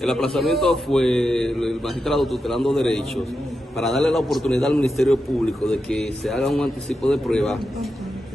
El aplazamiento fue el magistrado tutelando derechos para darle la oportunidad al Ministerio Público de que se haga un anticipo de prueba,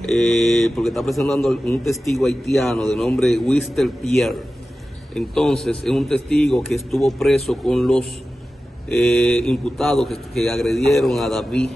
eh, porque está presentando un testigo haitiano de nombre Wister Pierre. Entonces, es un testigo que estuvo preso con los eh, imputados que, que agredieron a David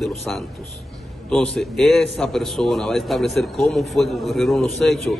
de los Santos. Entonces, esa persona va a establecer cómo fue que ocurrieron los hechos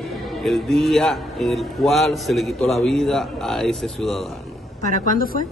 el día en el cual se le quitó la vida a ese ciudadano. ¿Para cuándo fue?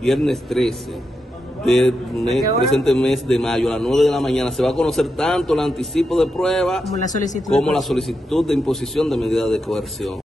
Viernes 13 del mes- presente mes de mayo a las 9 de la mañana se va a conocer tanto el anticipo de prueba Como la solicitud. como la solicitud de imposición de medidas de coerción.